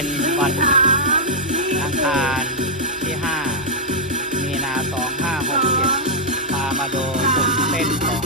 ย็นวันอังคารที่ 5 มีนา 2567พามาดูกลุ่มเต้นของ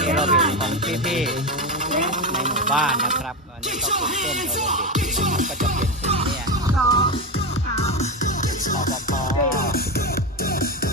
เอโรบิกของพี่ๆในหมู่บ้านนะครับอันนี้ก็กลุ่มเต้นเอโรบิกก็จะเป็นเนี่ยสองสามปปป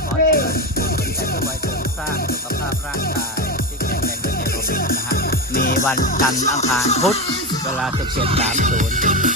ขอเชิญผู้สนใจเพื่อไว้เสริมสร้างสุขภาพร่างกายที่แข็งแรงด้วยเอโรบิกนะฮะมีวันจันทร์อังคารพุธเวลา17.30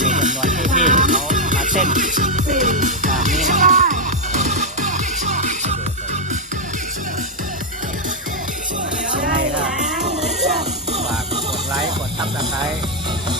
จะมีจำนวนที่ที่เขามาเต้นสี่ตามนี้นะได้ยังไงก็ฝากกดไลค์กดซับสไครต์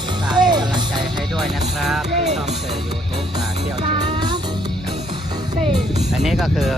ติดตามเป็นกำลังใจให้ด้วยนะครับที่ช่องเสือยูทูบพาเที่ยวเชิอันนี้ก็คือ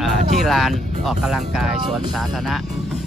อที่ลานออกกำลังกายสวนสาธารณะ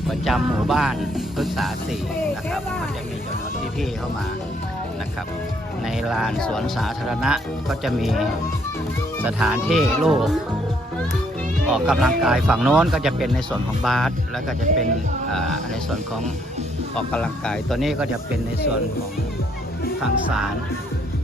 ประจำหมู่บ้านพฤกษาสี่นะครับก็จะมีจำนวนพี่ๆเข้ามา นะครับ ในลานสวนสาธารณะก็จะมีสถานที่ลูกออกกำลังกายฝั่งโน้นก็จะเป็นในส่วนของบาสแล้วก็จะเป็นในส่วนของออกกำลังกายตัวนี้ก็จะเป็นในส่วนของทางสาร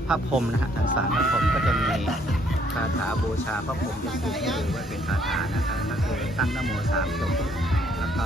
พระพรมนะฮะทางสารพระพรมก็จะมีคาถาบูชาพระพรหมที่ถูกให้ดูว่าเป็นคาถานะครับก็คือตั้งนโมสามจบแล้วก็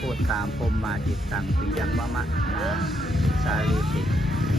พูดตามพรมมาจิตตังปิยังมะมะนาสาลีติ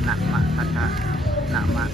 นะมะทัทะนะมะ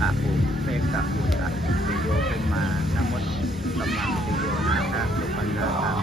อาภูเมกะบุตะปิโยพรหมานะมดสมังปิโยนาคาสุปันนาคัง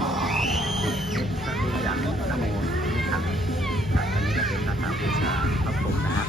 ติสติยังนะโมนิทังครับอันนี้ก็เป็นคาถาบูชาพระพรหมนะฮะ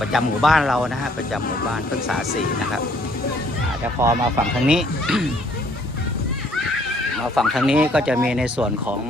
ประจำหมู่บ้านเรานะฮะประจำหมู่บ้านพฤกษาสีนะครับอาจจะพอมาฝั่งทางนี้ มาฝั่งทางนี้ก็จะมีในส่วนของ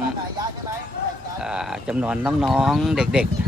อ่าจำนวนน้องๆเด็กๆ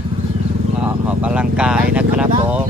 มาออกกำลังกายนะครับผม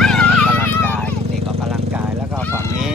อ่าอกกำลังกายเด็กๆออกกำลังกายแล้วก็ฝั่งนี้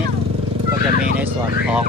ก็จะมีในส่วนของ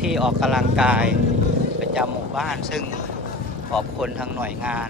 ที่ออกกำลังกายประจำหมู่บ้านซึ่งขอบคุณทางหน่วยงาน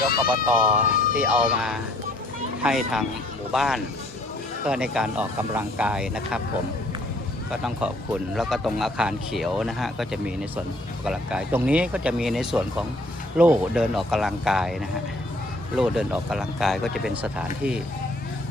ยกอบตที่เอามาให้ทางหมู่บ้าน เพื่อในการออกกำลังกายนะครับผมก็ต้องขอบคุณแล้วก็ตรงอาคารเขียวนะฮะก็จะมีในส่วนออกกำลังกาย ตรงนี้ก็จะมีในส่วนของโล่เดินออกกำลังกายนะฮะ โล่เดินออกกำลังกายก็จะเป็นสถานที่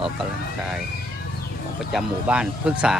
ออกกำลังกายของประจำหมู่บ้านพฤกษา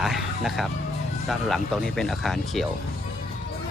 นะครับ ด้านหลังตรงนี้เป็นอาคารเขียว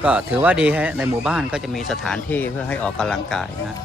ก็ถือว่าดีฮะในหมู่บ้านก็จะมีสถานที่เพื่อให้ออกกำลังกายนะ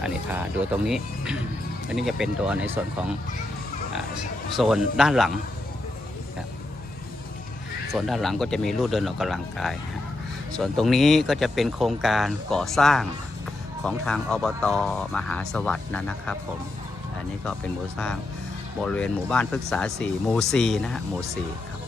อันนี้พาดูตรงนี้ อันนี้จะเป็นตัวในส่วนของอโซนด้านหลังส่วนด้านหลังก็จะมีลู่เดินออกกำลังกาย ส่วนตรงนี้ก็จะเป็นโครงการก่อสร้าง ของทางอบตมหาสวัสดิ์นะนะครับผม อันนี้ก็เป็นหมู่สร้างบริเวณหมู่บ้านพฤกษาสี่หมู่สี่นะฮะหมู่สี่ครับ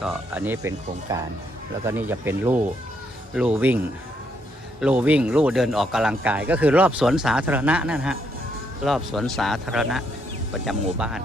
ก็อันนี้เป็นโครงการ แล้วก็นี่จะเป็นลู่ลู่วิ่ง ลู่วิ่งลู่เดินออกกำลังกาย ก็คือรอบสวนสาธารณะนั่นฮะ รอบสวนสาธารณะประจำหมู่บ้าน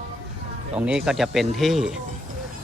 ตรงนี้ก็จะเป็นที่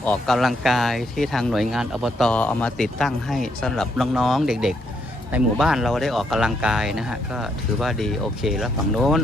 ออกกำลังกายที่ทางหน่วยงานอบตเอามาติดตั้งให้สำหรับน้องๆเด็กๆ ในหมู่บ้านเราได้ออกกำลังกายนะฮะก็ถือว่าดีโอเคแล้วฝั่งโน้น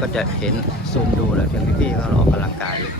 ก็จะเห็นซูมดูแล้วเพียงพี่ๆก็ออกกำลังกายอยู่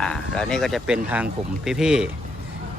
อ่าแล้วนี่ก็จะเป็นทางกลุ่มพี่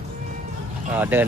ๆเอ่เดิน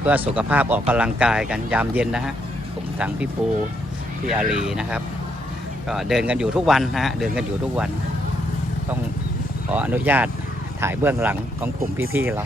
เพื่อสุขภาพออกกำลังกายกันยามเย็นนะฮะกลุ่มทางพี่ปูพี่อารีนะครับก็เดินกันอยู่ทุกวันนะฮะเดินกันอยู่ทุกวัน ต้องขออนุญาตถ่ายเบื้องหลังของกลุ่มพี่ๆเรา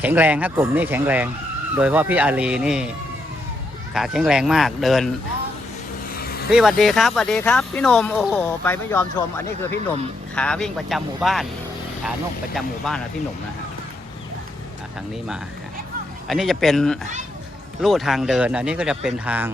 แข็งแรงครับกลุ่มนี้แข็งแรง โดยเฉพาะพี่อารีนี่ ขาแข็งแรงมากเดิน พี่สวัสดีครับสวัสดีครับ พี่หนมโอ้โหไปไม่ยอมชม อันนี้คือพี่หนุ่มขาวิ่งประจำหมู่บ้าน ขานกประจำหมู่บ้านนะพี่หนุ่มนะฮะทางนี้มา อันนี้จะเป็นลู่ทางเดิน อันนี้ก็จะเป็นทาง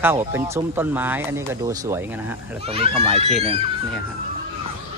เข้าเป็นซุ้มต้นไม้ อันนี้ก็ดูสวยไงนะฮะแล้วตรงนี้เข้ามาอีกทีหนึ่งเนี่ยฮะ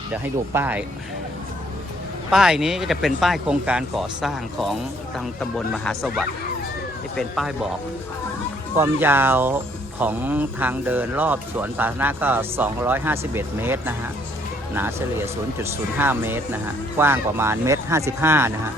เดี๋ยวให้ดูป้าย ป้ายนี้ก็จะเป็นป้ายโครงการก่อสร้างของทางตำบลมหาสวัสดิ์ที่เป็นป้ายบอก ความยาวของทางเดินรอบสวนสาธารณะก็ 251 เมตรนะฮะ หนาเฉลี่ย 0.05 เมตรนะฮะ กว้างประมาณเมตร 55 นะฮะ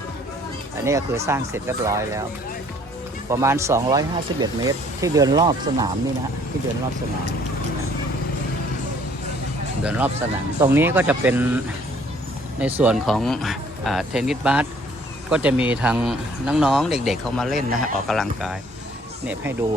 อันนี้ก็คือสร้างเสร็จเรียบร้อยแล้ว ประมาณ 251 เมตร ที่เดินรอบสนามนี่นะฮะ ที่เดินรอบสนาม เดินรอบสนาม ตรงนี้ก็จะเป็นในส่วนของอเทนนิสบาส ก็จะมีทางน้องๆ เด็กๆ เขามาเล่นนะฮะ ออกกำลังกาย เนี่ยให้ดู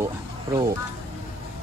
รูป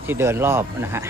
ที่เดินรอบนะฮะ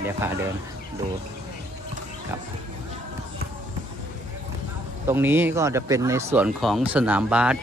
เดี๋ยวพาเดินดูครับ ตรงนี้ก็จะเป็นในส่วนของสนามบาส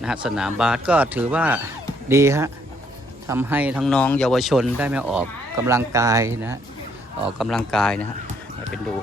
นะฮะสนามบาสก็ถือว่าดีฮะทำให้ทั้งน้องเยาวชนได้มาออกกำลังกายนะฮะออกกำลังกายนะฮะเป็นดู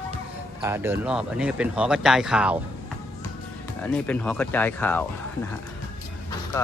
พาเดินรอบ อันนี้เป็นหอกระจายข่าว อันนี้เป็นหอกระจายข่าวนะฮะก็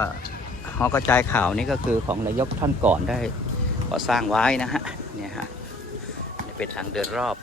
หอกระจายข่าวนี่ก็คือของนายกท่านก่อนได้ก่อสร้างไว้นะฮะเนี่ยฮะเป็นทางเดินรอบ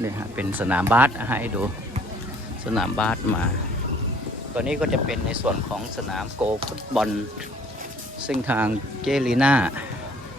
เนี่ยฮะเป็นสนามบาสให้ดูสนามบาสมา ตัวนี้ก็จะเป็นในส่วนของสนามโกฟุตบอล ซึ่งทางเจลีน่า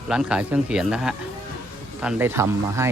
ร้านขายเครื่องเขียนนะฮะท่านได้ทำมาให้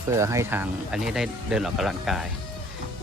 เพื่อให้ทางอันนี้ได้เดินออกกำลังกาย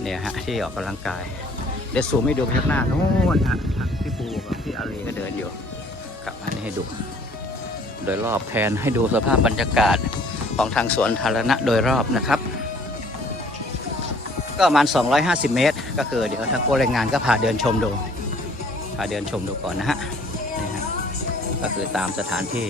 เนี่ยฮะที่ออกกำลังกาย เดี๋ยวซูมให้ดูไปข้างหน้าโน่นฮะพี่ปูกับพี่อารีก็เดินอยู่ครับอันนี้ให้ดู โดยรอบแผนให้ดูสภาพบรรยากาศของทางสวนธารณะโดยรอบนะครับ ก็ประมาณ 250 เมตร ก็คือเดี๋ยวทางโกแรงงานก็พาเดินชมดูพาเดินชมดูก่อนนะฮะนี่ฮะก็คือตามสถานที่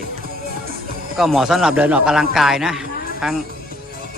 ก็เหมาะสำหรับเดินออกกำลังกายนะทั้ง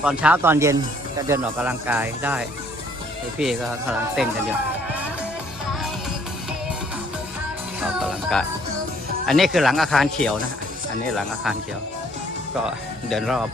ตอนเช้าตอนเย็นจะเดินออกกำลังกายได้ พี่ๆก็กำลังเต้นกันอยู่ออกกำลังกายอันนี้คือหลังอาคารเขียวนะ อันนี้หลังอาคารเขียว ก็เดินรอบ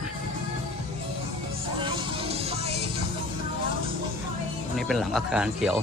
อันนี้เป็นหลังอาคารเขียว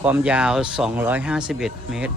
ความยาว 251 เมตร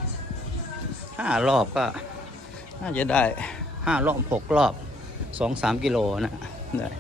5 รอบก็ น่าจะได้ 5 รอบ 6 รอบ 2-3 กิโลนะเนี่ย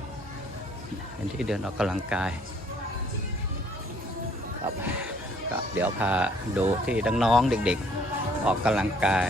เป็นที่เดินออกกำลังกาย ครับก็เดี๋ยวพาดูที่น้องๆเด็กๆ ออกกำลังกาย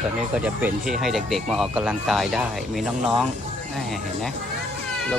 ตอนนี้ก็จะเป็นที่ให้เด็กๆมาออกกำลังกายได้ มีน้องๆเห็นไหม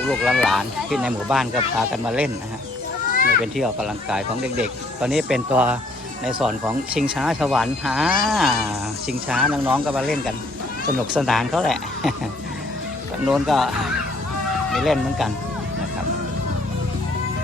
ลูกๆหลานๆที่ในหมู่บ้านก็พากันมาเล่นนะฮะนี่เป็นที่ออกกำลังกายของเด็กๆ ตอนนี้เป็นตัวในส่วนของชิงช้าสวรรค์ฮะชิงช้าน้องๆก็มาเล่นกัน สนุกสนานเขาแหละทางโน้นก็มีเล่นเหมือนกันนะครับ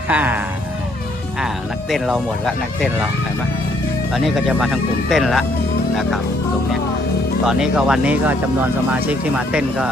ฮ่า อ่านักเต้นเราหมดแล้วนักเต้นเราเห็นไหมตอนนี้ก็จะมาทางกลุ่มเต้นแล้วนะครับตรงเนี้ยตอนนี้ก็วันนี้ก็จำนวนสมาชิกที่มาเต้นก็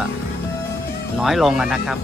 น้อยลงนะครับ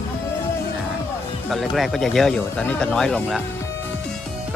ก็แรกๆก็จะเยอะอยู่ ตอนนี้ก็น้อยลงแล้ว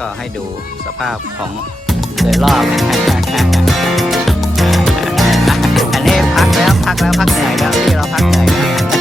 ก็ให้ดูสภาพของโดยรอบ อันนี้พักแล้วพักแล้วพักเหนื่อยแล้วที่เราพักเหนื่อย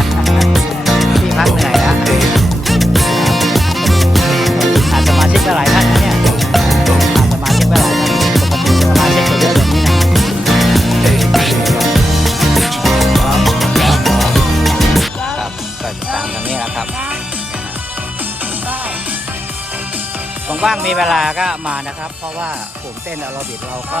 ลาก็มานะครับ เพราะว่ากลุ่มเต้นแอโรบิกเราก็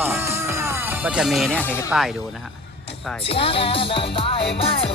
ก็จะมีเนี่ยให้ป้ายดูนะฮะให้ป้ายดู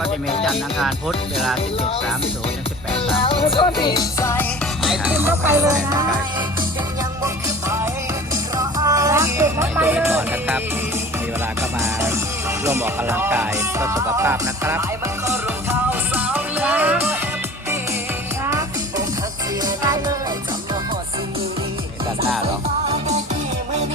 ก็จะมีจันทร์อังคารพุธเวลา 17.30ถึง18.30ขอโทษทีกินเข้าไปเลยนะรักสุดแล้วไปเลไว้ก่อนนะครับ มีเวลาก็มาร่วมออกกำลังกายเพื่อสุขภาพนะครับ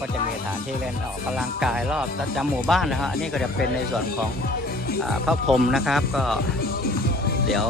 ก็จะมีฐานที่เล่นออกกำลังกายรอบประจำหมู่บ้านนะฮะอันนี้ก็จะเป็นในส่วนของอาพระพรมนะครับก็เดี๋ยว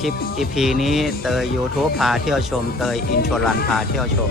คลิป EP นี้เตย YouTube พาเที่ยวชม เตยอินชรันพาเที่ยวชม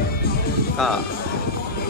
ก็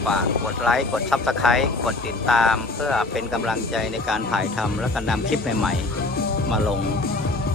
ฝากกดไลค์ กดซับสไครต์กดติดตามเพื่อเป็นกำลังใจในการถ่ายทำและการนำคลิปใหม่ ๆ มาลง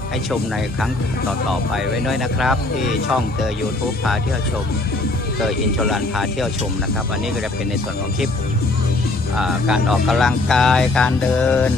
ให้ชมในครั้งต่อๆไปไว้ด้วยนะครับ ที่ช่องเตย YouTube พาเที่ยวชม เตยอินชรันพาเที่ยวชมนะครับ อันนี้ก็จะเป็นในส่วนของคลิปการออกกำลังกายการเดิน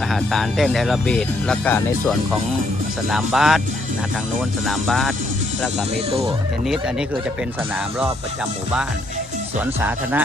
อาหารการเต้นแอโรบิกแล้วก็ในส่วนของสนามบาสนะทางโน้นสนามบาสแล้วก็มีตู้เทนนิสอันนี้คือจะเป็นสนามรอบประจำหมู่บ้าน สวนสาธารณะ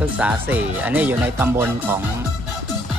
ศึกษาสี่อันนี้อยู่ในตำบลของ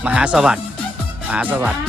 มหาสวัสดิ์มหาสวัสดิ์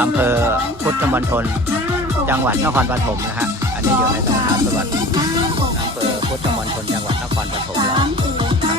อำเภอพุทธมณฑลจังหวัดนครปฐมนะฮะอันนี้อยู่ในตำบลมหาสวัสดิ์ พุทธมณฑลจังหวัดนครปฐมเราครับ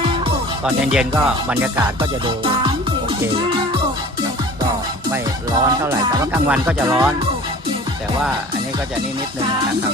ตอนเย็นๆก็บรรยากาศก็จะดูโอเคอยู่ครับก็ไม่ร้อนเท่าไหร่ แต่ว่ากลางวันก็จะร้อน แต่ว่าอันนี้ก็จะนิดนิดๆนึงนะครับ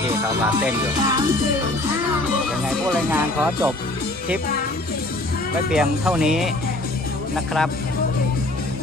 ที่เขามาเต้นอยู่ยังไงผู้รายงานขอจบคลิปไว้เพียงเท่านี้นะครับ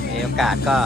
มีโอกาสก็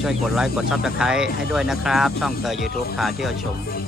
ช่วยกดไลค์กดซับสไครต์ให้ด้วยนะครับ ช่องเตอร์ยูทูบพาเที่ยวชมขอบ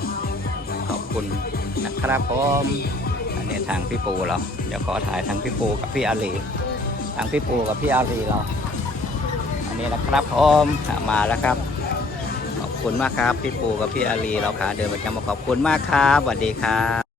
คุณนะครับผมอันนี้ทางพี่ปูเราเดี๋ยวขอถ่ายทางพี่ปูกับพี่อาลีทางพี่ปูกับพี่อาลีเรา อันนี้นะครับผมมาแล้วครับ ขอบคุณมากครับพี่ปูกับพี่อาลีเราขาเดินประจำมาขอบคุณมากครับสวัสดีครับ